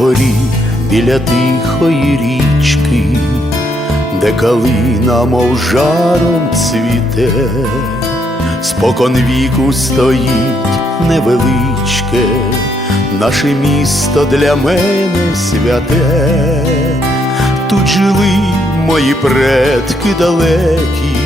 горі біля тихої річки, де калина, мов жаром цвіте, спокон віку стоїть невеличке, наше місто для мене святе, тут жили мої предки далекі,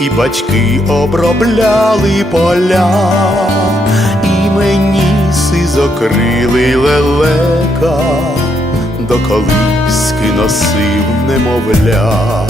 і батьки обробляли поля, сизокрилий лелека до колиски носив немовля.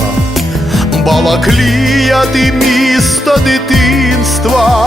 Балаклія ти місто дитинства,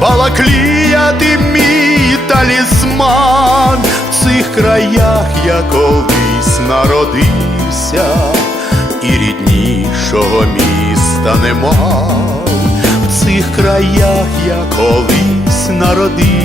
Балаклія ти мій талісман, в цих краях я колись народився, і ріднішого міста нема. В цих краях я колись народився,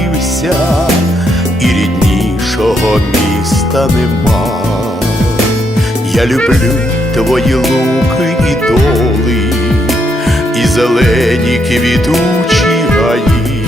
і ріднішого міста нема. Я люблю твої луки і доли, і зелені квітучі гаї,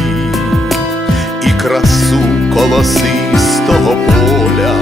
і красу колосистого поля,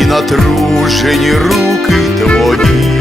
і натружені руки твої,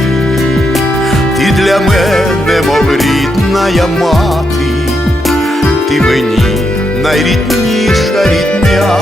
ти для мене, мов рідна я мати, ти мені найрідніша рідня,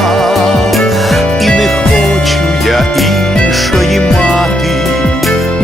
і не хочу я іншої мати,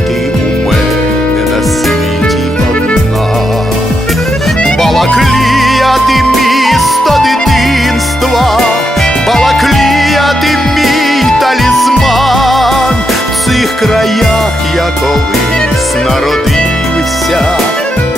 ти у мене на світі одна. Балаклія ти місто дитинства, Балаклія ти мій талісман, в цих краях я колись народився,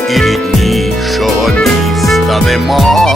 і ріднішого міста нема.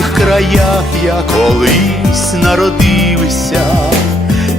В цих краях я колись народився,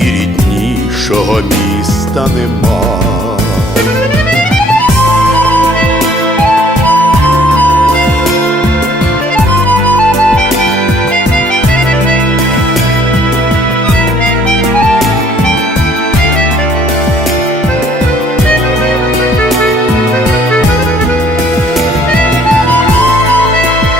і ріднішого міста нема.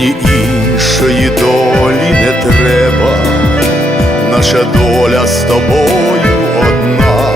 Мені іншої долі не треба, наша доля з тобою одна.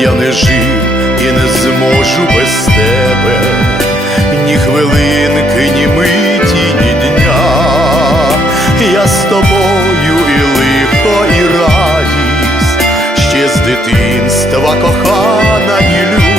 Я не жив і не зможу без тебе, ні хвилинки, ні миті, ні дня. Я з тобою і лихо, і радість, ще з дитинства кохана ілю. Ми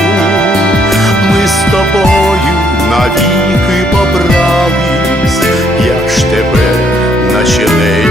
na.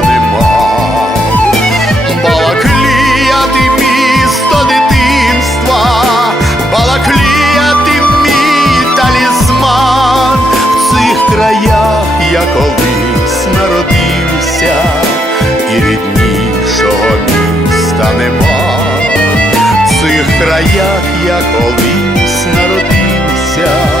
Краях я колись народився.